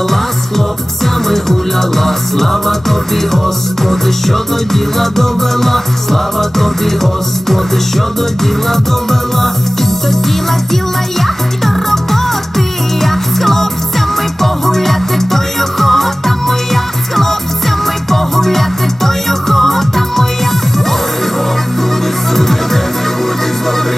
танцювала, з хлопцями гуляла, слава тобі, Господи, що до діла довела, слава тобі, Господи, що до діла довела, до діла діла я до роботи з хлопцями погуляти, то й охота моя, з хлопцями погуляти.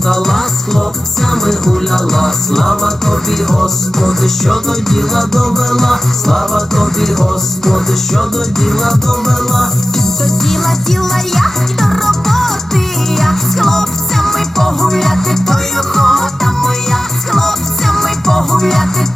Продала з хлопцями гуляла. Слава тобі, Господи, що до діла довела. Слава тобі, Господи, що до діла довела.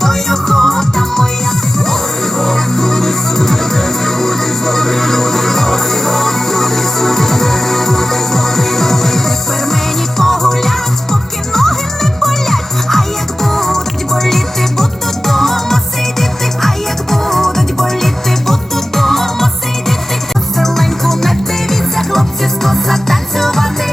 то й там. моя, Ой, Бог, суди, де не буде злови люди.